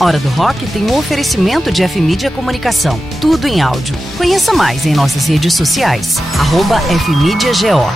Hora do Rock tem um oferecimento de F-Mídia Comunicação. Tudo em áudio. Conheça mais em nossas redes sociais. Arroba FMídiaGO.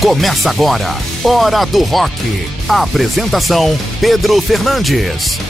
Começa agora, Hora do Rock. A apresentação: Pedro Fernandes.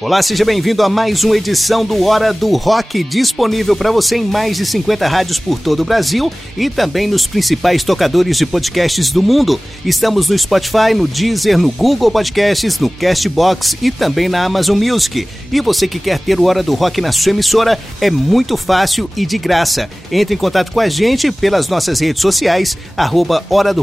Olá, seja bem-vindo a mais uma edição do Hora do Rock, disponível para você em mais de 50 rádios por todo o Brasil e também nos principais tocadores de podcasts do mundo. Estamos no Spotify, no Deezer, no Google Podcasts, no Castbox e também na Amazon Music. E você que quer ter o Hora do Rock na sua emissora, é muito fácil e de graça. Entre em contato com a gente pelas nossas redes sociais, arroba Hora do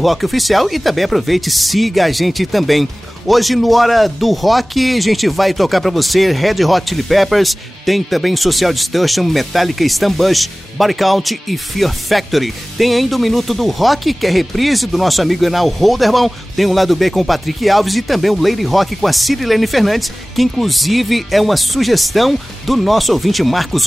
Rock Oficial e também aproveite e siga a gente também. Hoje no Hora do Rock a gente vai tocar para você Red Hot Chili Peppers, tem também Social Distortion, Metallica, Stambush, Body Count e Fear Factory. Tem ainda o Minuto do Rock, que é reprise do nosso amigo Enal Holderman, tem o lado B com o Patrick Alves e também o Lady Rock com a Cirilene Fernandes, que inclusive é uma sugestão do nosso ouvinte Marcos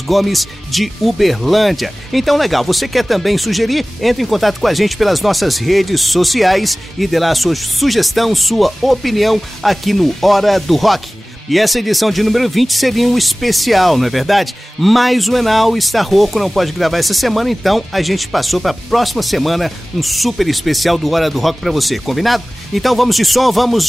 Gomes de Uberlândia. Então legal, você quer também sugerir? Entre em contato com a gente pelas nossas redes sociais e dê lá a sua sugestão, sua opinião aqui no Hora do Rock. E essa edição de número 20 seria um especial, não é verdade? Mas o Enal está rouco, não pode gravar essa semana, então a gente passou para a próxima semana um super especial do Hora do Rock para você, combinado? Então vamos de som, vamos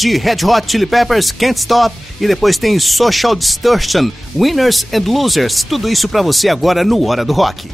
de Red Hot Chili Peppers, Can't Stop e depois tem Social Distortion, Winners and Losers. Tudo isso para você agora no Hora do Rock.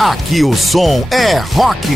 Aqui o som é rock.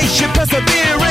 spaceship persevere.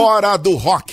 Hora do Rock.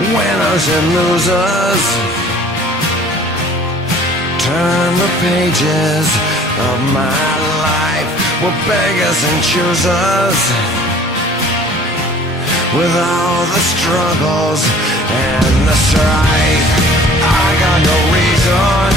Winners and losers turn the pages of my life We're beggars and choosers. With all the struggles and the strife I got no reason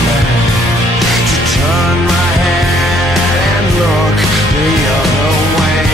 To turn my head and look the other way.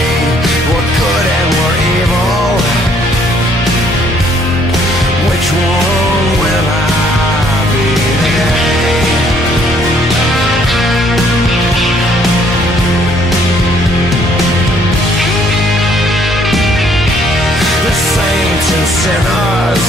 We're good and we're evil? Which one will I be? today? and sinners.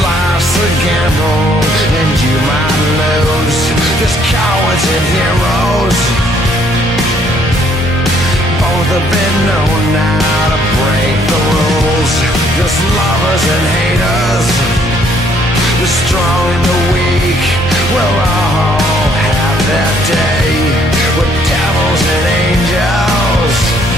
Life's a gamble, and you might lose. There's cowards and heroes. Oh, Both have been known now to break the rules. There's lovers and haters.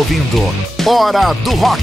Ouvindo Hora do Rock.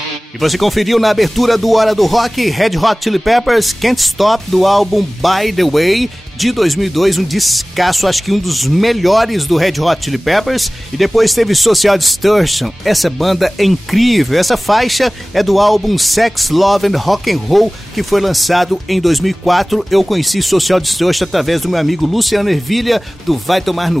E você conferiu na abertura do Hora do Rock Red Hot Chili Peppers Can't Stop do álbum By the Way de 2002, um descasso, acho que um dos melhores do Red Hot Chili Peppers. E depois teve Social Distortion. Essa banda é incrível. Essa faixa é do álbum Sex, Love and Rock and Roll que foi lançado em 2004. Eu conheci Social Distortion através do meu amigo Luciano Ervilha do Vai Tomar no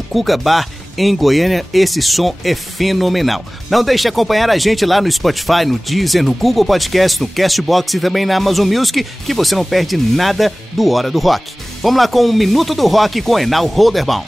Cuca Bar em Goiânia. Esse som é fenomenal. Não deixe de acompanhar a gente lá no Spotify, no Deezer, no Google Podcast, no Castbox e também na Amazon Music, que você não perde nada do Hora do Rock. Vamos lá com o um Minuto do Rock com Enal Holderbaum.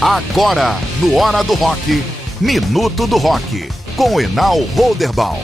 Agora, no Hora do Rock, Minuto do Rock, com Enal Holderbaum.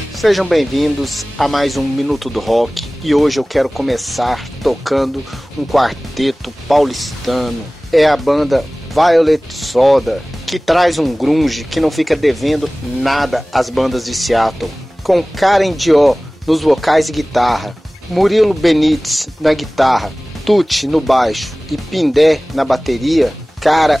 Sejam bem-vindos a mais um Minuto do Rock e hoje eu quero começar tocando um quarteto paulistano. É a banda Violet Soda, que traz um grunge que não fica devendo nada às bandas de Seattle. Com Karen Dior nos vocais e guitarra, Murilo Benites na guitarra, Tucci no baixo e Pindé na bateria, cara,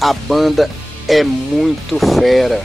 a banda é muito fera.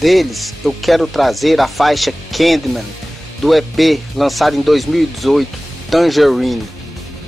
Deles, eu quero trazer a faixa Candyman do EP lançado em 2018, Tangerine.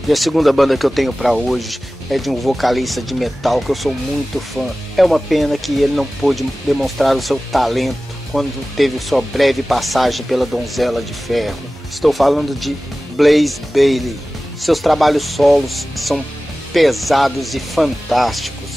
E a segunda banda que eu tenho para hoje é de um vocalista de metal que eu sou muito fã. É uma pena que ele não pôde demonstrar o seu talento quando teve sua breve passagem pela Donzela de Ferro. Estou falando de Blaze Bailey. Seus trabalhos solos são pesados e fantásticos.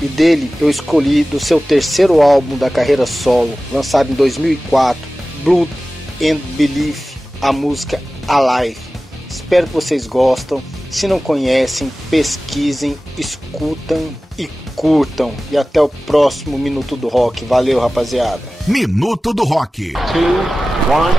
E dele eu escolhi do seu terceiro álbum da carreira solo, lançado em 2004, Blood and Belief, a música Alive. Espero que vocês gostam. Se não conhecem, pesquisem, escutam e curtam. E até o próximo Minuto do Rock. Valeu, rapaziada. Minuto do Rock. Two, one,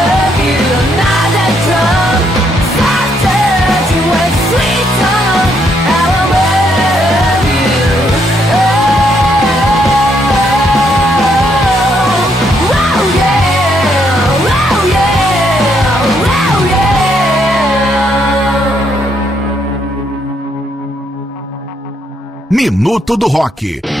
Minuto do Rock.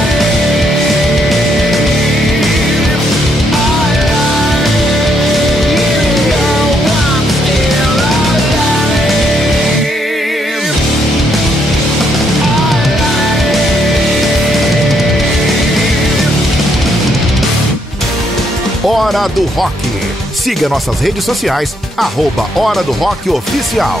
Siga nossas redes sociais, arroba Hora do Rock Oficial.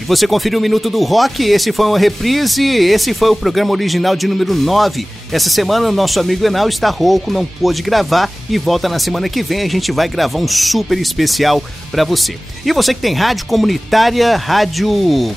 E você conferiu o Minuto do Rock, esse foi uma reprise, esse foi o programa original de número 9. Essa semana o nosso amigo Enal está rouco, não pôde gravar e volta na semana que vem. A gente vai gravar um super especial para você. E você que tem rádio comunitária, rádio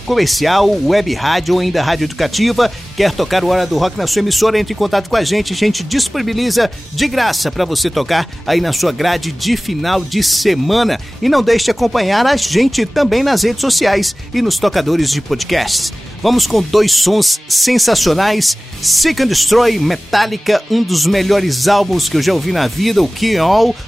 comercial, web rádio ou ainda rádio educativa, quer tocar o Hora do Rock na sua emissora, entre em contato com a gente. A gente disponibiliza de graça para você tocar aí na sua grade de final de semana. E não deixe de acompanhar a gente também nas redes sociais e nos tocadores de podcasts. Vamos com dois sons sensacionais: Seek and Destroy, Metallica, um dos melhores álbuns que eu já ouvi na vida, o Key All,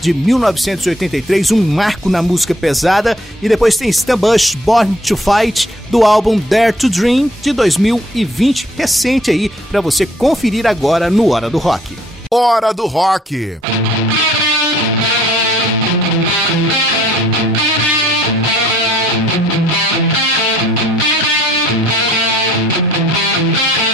de 1983, um marco na música pesada, e depois tem Stambush, Born to Fight, do álbum Dare to Dream, de 2020, recente aí, para você conferir agora no Hora do Rock. Hora do Rock.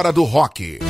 Hora do Rock.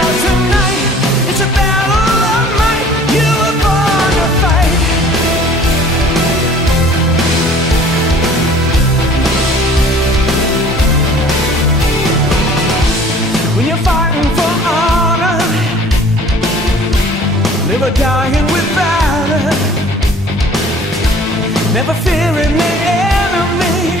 enemy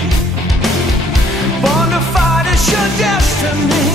Born to fight is your destiny.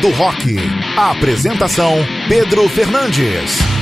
Do Rock. Apresentação Pedro Fernandes.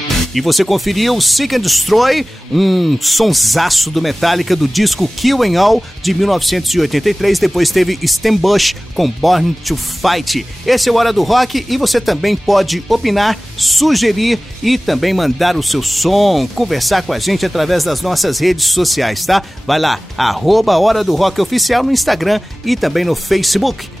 E você conferiu Seek and Destroy, um sonsaço do Metallica do disco Kill and All de 1983. Depois teve Stem Bush com Born to Fight. Esse é o Hora do Rock e você também pode opinar, sugerir e também mandar o seu som, conversar com a gente através das nossas redes sociais, tá? Vai lá, arroba Hora do Rock Oficial no Instagram e também no Facebook.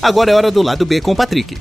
Agora é hora do lado B com o Patrick.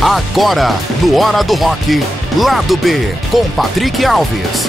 Agora, no Hora do Rock, Lado B, com Patrick Alves.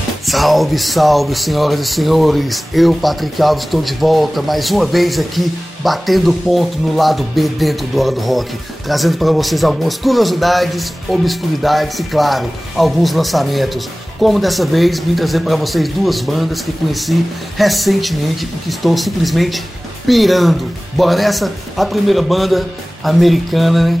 Salve, salve, senhoras e senhores. Eu, Patrick Alves, estou de volta mais uma vez aqui, batendo ponto no lado B dentro do Hora do Rock, trazendo para vocês algumas curiosidades, obscuridades e, claro, alguns lançamentos. Como dessa vez, vim trazer para vocês duas bandas que conheci recentemente e que estou simplesmente pirando. Bora nessa? A primeira banda americana, né?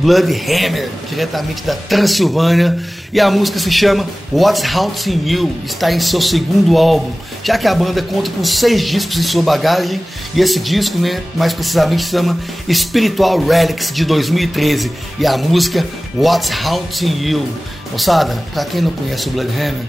Blood Hammer, diretamente da Transilvânia, e a música se chama What's Haunting You, está em seu segundo álbum, já que a banda conta com seis discos em sua bagagem, e esse disco, né, mais precisamente, se chama Spiritual Relics de 2013, e a música What's Haunting You. Moçada, para quem não conhece o Blood Hammer,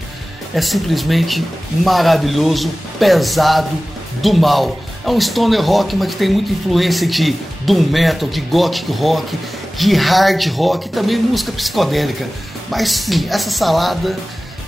é simplesmente maravilhoso, pesado, do mal. É um stoner rock, mas que tem muita influência de doom metal, de gothic rock, de hard rock e também música psicodélica. Mas sim, essa salada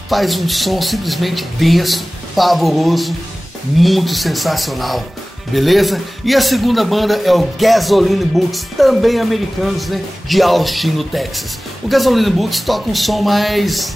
faz um som simplesmente denso, pavoroso, muito sensacional. Beleza? E a segunda banda é o Gasoline Books, também americanos, né? De Austin, no Texas. O Gasoline Books toca um som mais,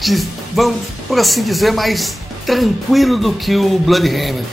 de, vamos por assim dizer, mais tranquilo do que o Blood Hammer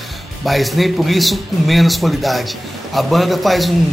mas nem por isso com menos qualidade. A banda faz um,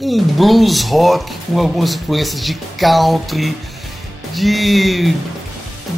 um blues rock com algumas influências de country, de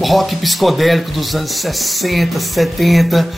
rock psicodélico dos anos 60, 70,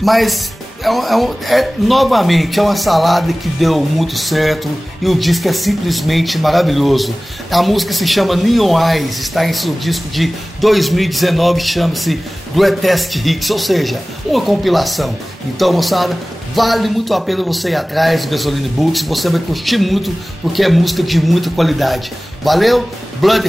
mas é, é, é, novamente é uma salada que deu muito certo e o disco é simplesmente maravilhoso. A música se chama Neon Eyes, está em seu disco de 2019, chama-se Greatest Hits, ou seja, uma compilação. Então, moçada, vale muito a pena você ir atrás do Gasoline Books, você vai curtir muito porque é música de muita qualidade. Valeu? Blood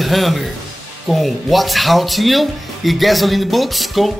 Hammer com What's Haunting You e Gasoline Books com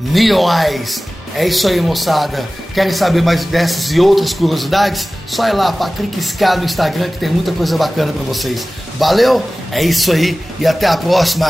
Neon Eyes. É isso aí, moçada. Querem saber mais dessas e outras curiosidades? Só ir lá, Patrick Scar no Instagram, que tem muita coisa bacana para vocês. Valeu? É isso aí e até a próxima.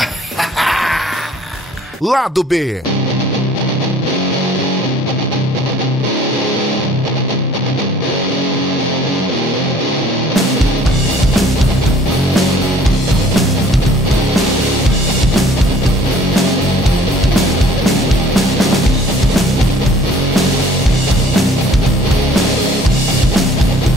Lado B.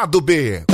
Lado B.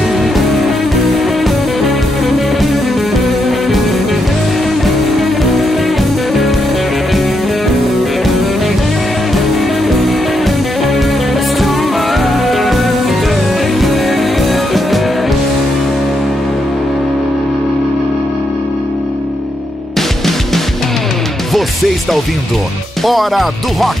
Hora do Rock.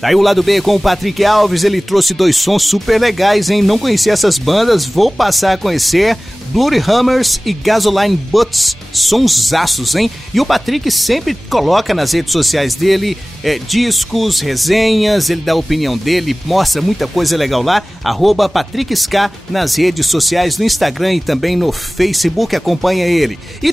Daí o lado B com o Patrick Alves, ele trouxe dois sons super legais, hein? Não conhecia essas bandas, vou passar a conhecer. Bloody Hammers e Gasoline Butts, sonsaços, hein? E o Patrick sempre coloca nas redes sociais dele é, discos, resenhas, ele dá a opinião dele, mostra muita coisa legal lá. Arroba Patrick Ska nas redes sociais, no Instagram e também no Facebook, acompanha ele. E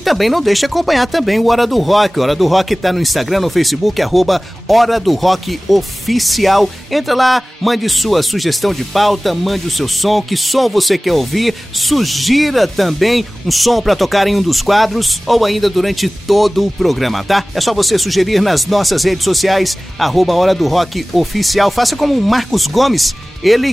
também não deixe de acompanhar também o Hora do Rock. Hora do Rock tá no Instagram, no Facebook, arroba Hora do Rock Oficial. Entra lá, mande sua sugestão de pauta, mande o seu som, que som você quer ouvir, sugira também um som para tocar em um dos quadros ou ainda durante todo o programa, tá? É só você sugerir nas nossas redes sociais, arroba Hora do Rock Oficial. Faça como o Marcos Gomes, ele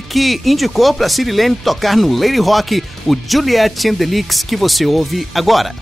que indicou para Cirilene tocar no Lady Rock o Juliette and the Leaks que você ouve agora.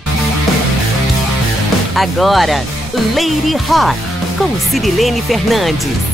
Agora, Lady Rock, com Cirilene Fernandes.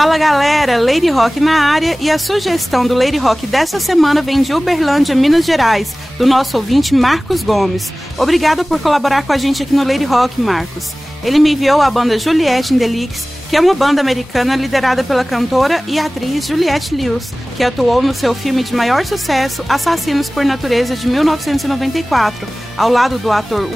Fala galera, Lady Rock na área e a sugestão do Lady Rock dessa semana vem de Uberlândia, Minas Gerais, do nosso ouvinte Marcos Gomes. Obrigado por colaborar com a gente aqui no Lady Rock, Marcos. Ele me enviou a banda Juliette in the Leaks, que é uma banda americana liderada pela cantora e atriz Juliette Lewis, que atuou no seu filme de maior sucesso Assassinos por Natureza de 1994, ao lado do ator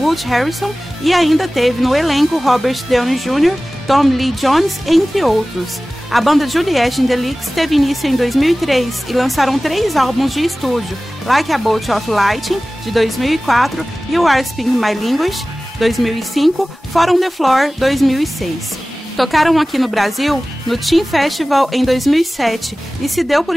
Wood Harrison, e ainda teve no elenco Robert Downey Jr., Tom Lee Jones, entre outros. A banda Juliette in the Leaks teve início em 2003 e lançaram três álbuns de estúdio, Like a Bolt of Lightning, de 2004, You Are Speaking My Language, 2005, Forum the Floor, 2006. Tocaram aqui no Brasil no Team Festival em 2007 e se deu por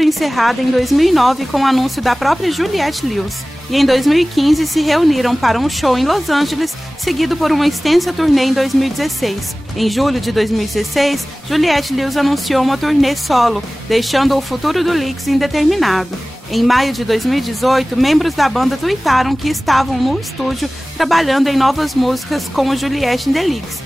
encerrada em 2009 com o anúncio da própria Juliette Lewis. E em 2015 se reuniram para um show em Los Angeles, seguido por uma extensa turnê em 2016. Em julho de 2016, Juliette Lewis anunciou uma turnê solo, deixando o futuro do Leaks indeterminado. Em maio de 2018, membros da banda tuitaram que estavam no estúdio trabalhando em novas músicas com o Juliette Leaks,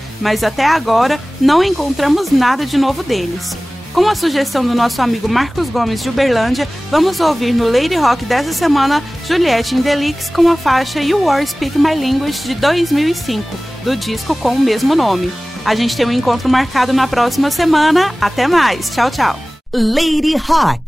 mas até agora não encontramos nada de novo deles. Com a sugestão do nosso amigo Marcos Gomes de Uberlândia, vamos ouvir no Lady Rock dessa semana Juliette in the Leaks com a faixa You War Speak My Language de 2005, do disco com o mesmo nome. A gente tem um encontro marcado na próxima semana. Até mais. Tchau, tchau. Lady Rock.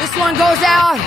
This one goes out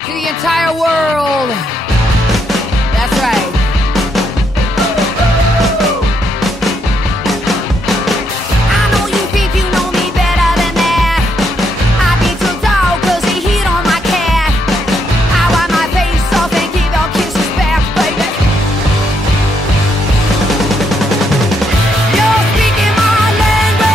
to the entire world.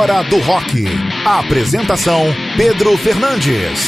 Hora do Rock. Apresentação: Pedro Fernandes.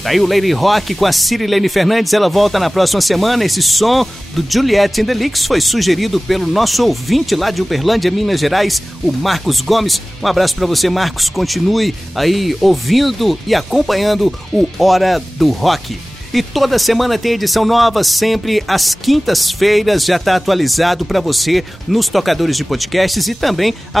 Tá aí o Lady Rock com a Cirilene Fernandes, ela volta na próxima semana. Esse som do Juliette and the Leaks foi sugerido pelo nosso ouvinte lá de Uberlândia, Minas Gerais, o Marcos Gomes. Um abraço para você, Marcos. Continue aí ouvindo e acompanhando o Hora do Rock. E toda semana tem edição nova, sempre às quintas-feiras, já está atualizado para você nos tocadores de podcasts e também a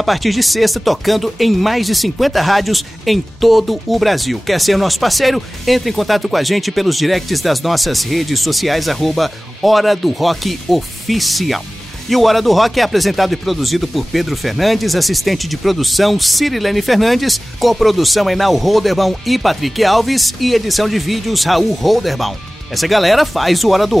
partir de sexta tocando em mais de 50 rádios em todo o Brasil. Quer ser nosso parceiro? Entre em contato com a gente pelos directs das nossas redes sociais, arroba Hora do Rock Oficial. E o Hora do Rock é apresentado e produzido por Pedro Fernandes, assistente de produção Cirilene Fernandes, coprodução Enal Holderbaum e Patrick Alves e edição de vídeos Raul Holderbaum. Essa galera faz o Hora do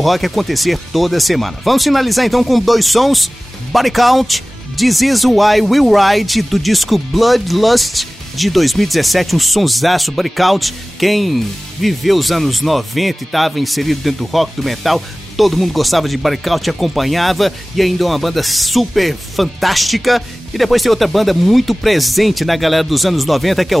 Rock acontecer toda semana. Vamos finalizar então com dois sons: Body Count, This Is Why Will Ride, do disco Bloodlust de 2017, um sonsaço Body Count. Quem viveu os anos 90 e estava inserido dentro do rock, do metal, todo mundo gostava de Count, acompanhava e ainda é uma banda super fantástica. E depois tem outra banda muito presente na galera dos anos 90 que é o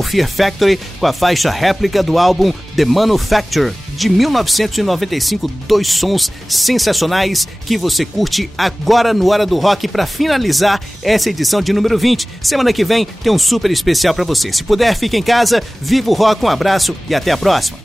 Fear Factory com a faixa réplica do álbum The Manufacture de 1995, dois sons sensacionais que você curte agora no Hora do Rock para finalizar essa edição de número 20. Semana que vem tem um super especial para você. Se puder, fique em casa, viva o rock, um abraço e até a próxima.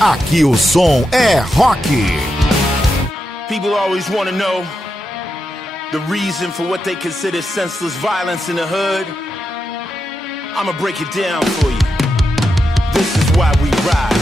Aqui o som é rock. People always want to know the reason for what they consider senseless violence in the hood. I'ma break it down for you. This is why we ride.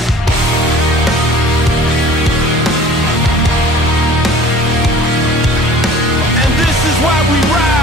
And this is why we ride.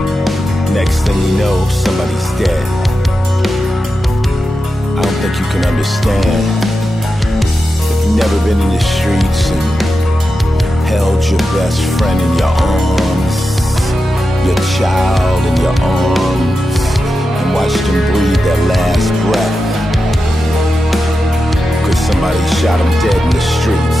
Somebody shot him dead in the streets.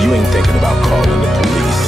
You ain't thinking about calling the police.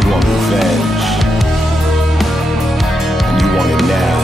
You want revenge. And you want it now.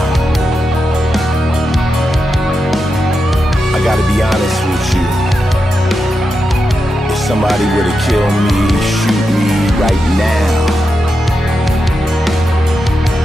I gotta be honest with you. If somebody were to kill me, shoot me right now,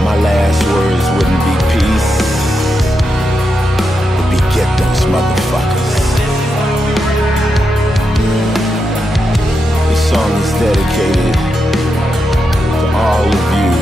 my last words wouldn't be peace. Get those motherfuckers. This song is dedicated to all of you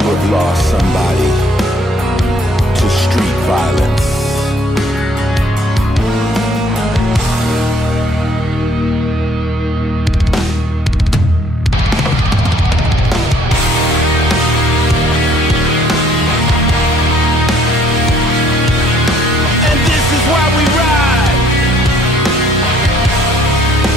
who have lost somebody to street violence.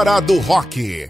Hora do Rock.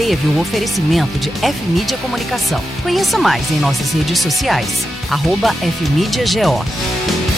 Teve o oferecimento de F Mídia Comunicação. Conheça mais em nossas redes sociais. Arroba F Mídia GO.